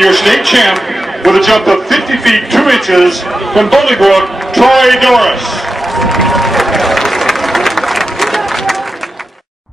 your state champ with a jump of 50 feet 2 inches from Bolingbrook, Troy Doris.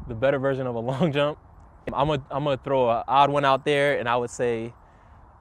the better version of a long jump. I'm gonna I'm gonna throw an odd one out there, and I would say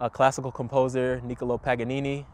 a classical composer, Niccolo Paganini.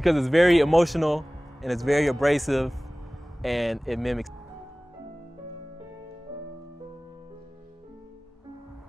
Because it's very emotional and it's very abrasive and it mimics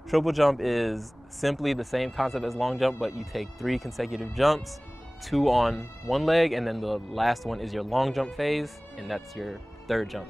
Triple jump is simply the same concept as long jump, but you take three consecutive jumps, two on one leg, and then the last one is your long jump phase, and that's your third jump.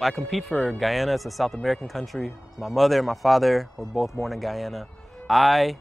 I compete for Guyana, it's a South American country. My mother and my father were both born in Guyana. I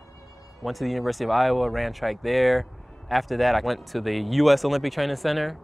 went to the University of Iowa, ran track there. After that, I went to the U.S. Olympic Training Center.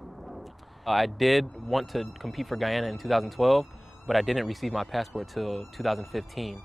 Uh, I did want to compete for Guyana in 2012, but I didn't receive my passport till 2015.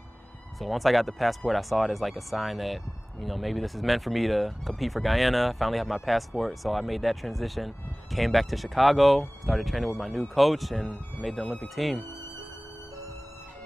So once I got the passport, I saw it as like a sign that, you know, maybe this is meant for me to compete for Guyana. I Finally have my passport, so I made that transition. Came back to Chicago, started training with my new coach, and made the Olympic team.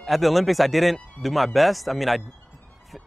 At the Olympics, I didn't do my best. I mean, I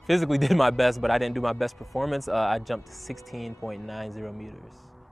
physically did my best, but I didn't do my best performance. Uh, I jumped 16.90 meters.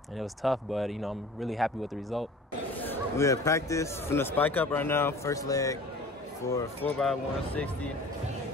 And it was tough, but you know, I'm really happy with the result. We at practice from the spike up right now, first leg for 4x160.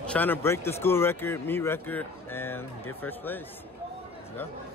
Trying to break the school record, meet record, and get first place. Let's go.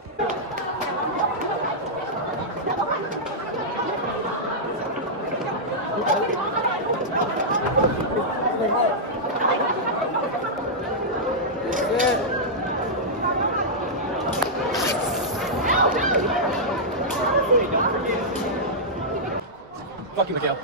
Fuck you, Miguel.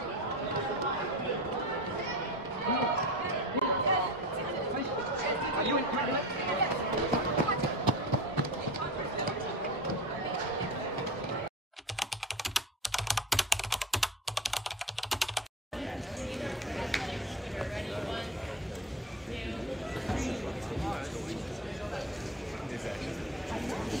Come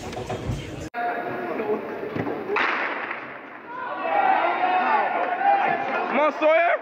on, Sawyer.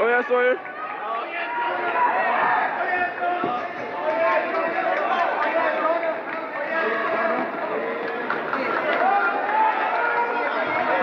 Oh yeah, Sawyer.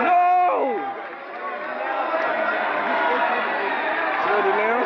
No! Ready now?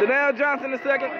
Danelle Johnson the second.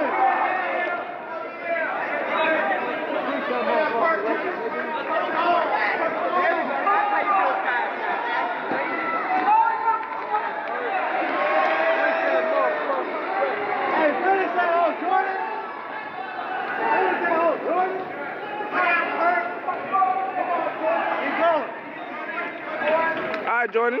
All right, Jordan.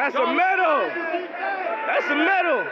That's a medal. That's a medal.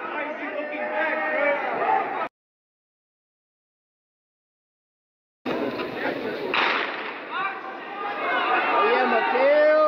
Oh yeah, Mikhail.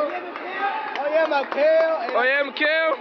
Oh yeah, Mikhail. Oh yeah, Mikhail.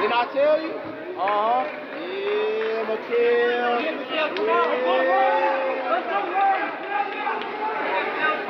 Didn't I tell you? Uh-huh. Yeah, Mikhail.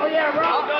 Oh yeah, Rob.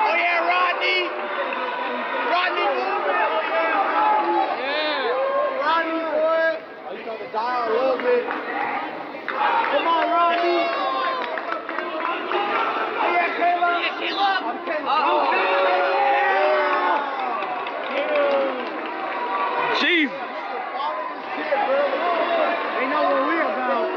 Oh yeah, Rodney. Rodney movement. Yeah. Rodney, boy. Oh, you got to dial a little bit.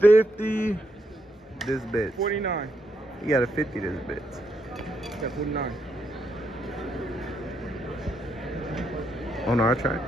50 this bitch. 49. You got a 50 this bitch. Yeah, 49. On our track?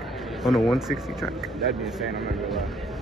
On the 160 track? That'd be insane. I'm not gonna lie.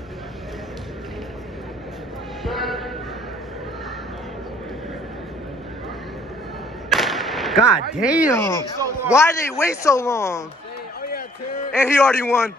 God damn! Why did they wait so long? Oh, and he already won.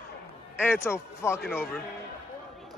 And it's so fucking over.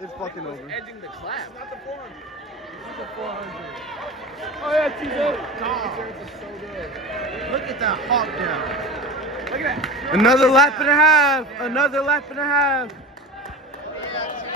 It's fucking over. Edging the clap. Not the 400. This is a 400. Oh yeah, TJ. Look at that hawk down. Look at that. Another lap and a half. Another lap and a half.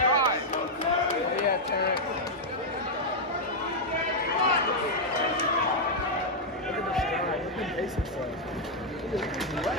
Oh yeah, Terrence.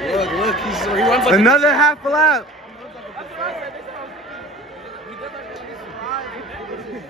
Look, look, he's, he runs like Another half a lap.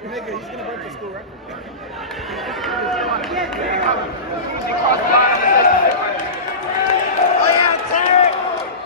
Nigga. He's gonna break the school record.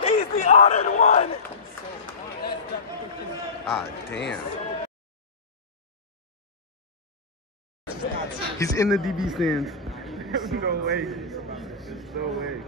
He's the honored one. Ah, damn. He's in the DB stands. no way. No way.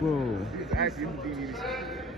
Whoa. He's actually in the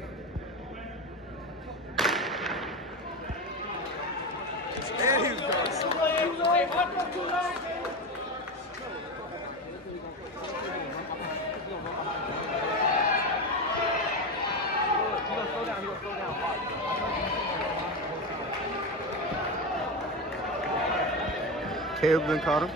DVD. Caleb then caught him.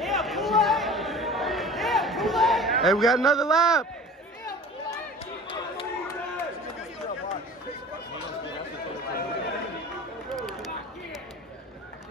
Hey, we got another lap.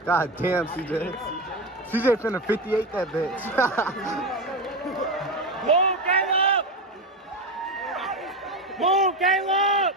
God damn, CJ. CJ finna 58 that bitch. Move, Caleb! Move, Caleb!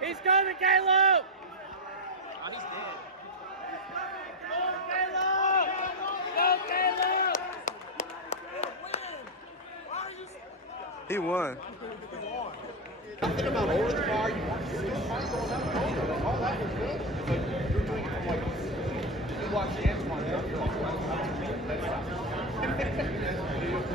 He's coming, Caleb! Oh, he's dead. Move, Caleb! Go, Caleb! he won. Did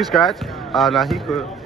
you scratch? Uh, nah, he could.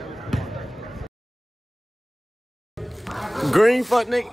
Green fuck nigga.